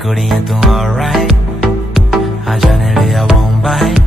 goodie, you doing alright. I just need a one bite.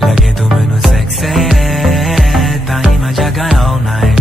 Lagi tu menu sexy, tani majaga all night.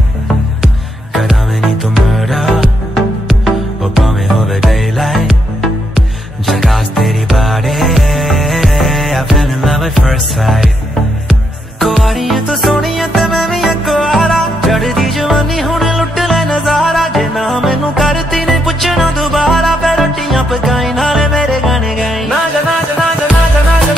Kadame ni tu murder, opa me over daylight. Jaga's your body, I fell in love at first sight.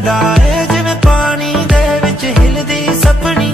ਫਿਰਦਾ ਏ, ਜਿਵੇਂ ਪਾਣੀ ਦੇ ਵਿੱਚ ਹਿਲਦੀ ਸਪਣੀ।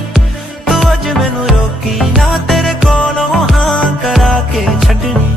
ਤੂੰ ਅੱਜ ਮੈਨੂੰ ਰੋਕੀ ਨਾ, ਤੇਰੇ ਕੋਲੋਂ ਹਾਂ ਕਰਾ ਕੇ ਛੱਡਣੀ।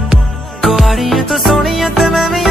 ਕੁਆੜੀਏ ਤੂੰ ਸੋਹਣੀ ਤੇ ਮੈਂ ਵੀ